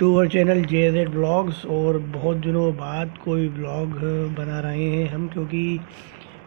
To our channel J Z vlogs और बहुत दिनों बाद कोई ब्लॉग बना रहे हैं हम क्योंकि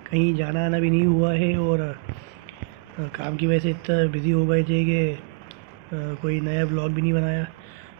कहीं जाना आना भी नहीं हुआ है और काम की वजह से इतना बिज़ी हो गए थे कि कोई नया ब्लॉग भी नहीं बनाया।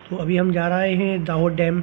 तो अभी हम जा रहे हैं दाहोद डैम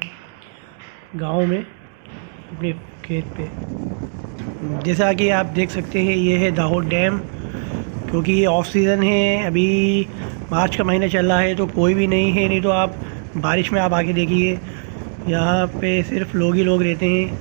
गाँव में, अपने खेत पे। जैसा कि आप देख सकते हैं, ये है दाहोद डैम क्योंकि ये ऑफ़ सीज़न है, अभी मार्च का महीना चल रहा है तो कोई भी नहीं है, नहीं तो आप बारिश में आप आके देखिए, यहाँ पे सिर्फ़ लोग ही लोग रहते हैं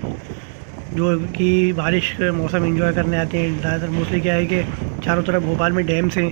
जो कि बारिश मौसम एंजॉय करने आते हैं। ज़्यादातर मोस्टली क्या है कि चारों तरफ़ भोपाल में डैम्स हैं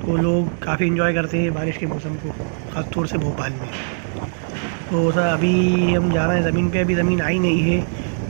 तो लोग काफ़ी इन्जॉय करते हैं बारिश के मौसम को ख़ास तौर से भोपाल में। तो सर, अभी हम जा रहे हैं ज़मीन पे, अभी ज़मीन आई नहीं है।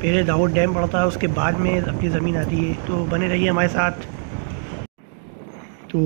पहले दाऊद डैम पड़ता है उसके बाद में अपनी ज़मीन आती है। तो बने रहिए हमारे साथ। तो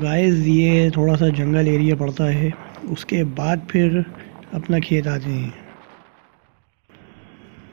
गाइस ये थोड़ा सा जंगल एरिया पड़ता है। उसके बाद फिर अपना खेत आते हैं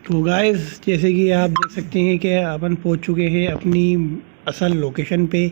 तो गाइस जैसे कि आप देख सकते हैं कि अपन पहुँच चुके हैं अपनी असल लोकेशन पे,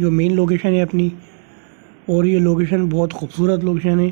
जो मेन लोकेशन है अपनी। और ये लोकेशन बहुत खूबसूरत लोकेशन है,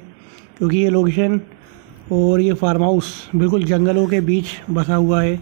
क्योंकि ये लोकेशन और ये फार्म हाउस बिल्कुल जंगलों के बीच बसा हुआ है।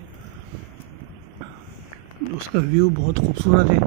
उसका व्यू बहुत खूबसूरत है।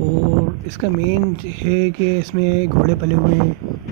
और इसका मेन है कि इसमें घोड़े पले हुए हैं।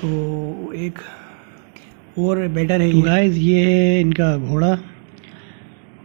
तो एक और बेटर है तो गाइस ये है इनका घोड़ा।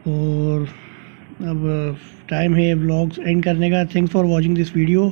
और अब टाइम है ब्लॉग्स एंड करने का। Thanks for watching this video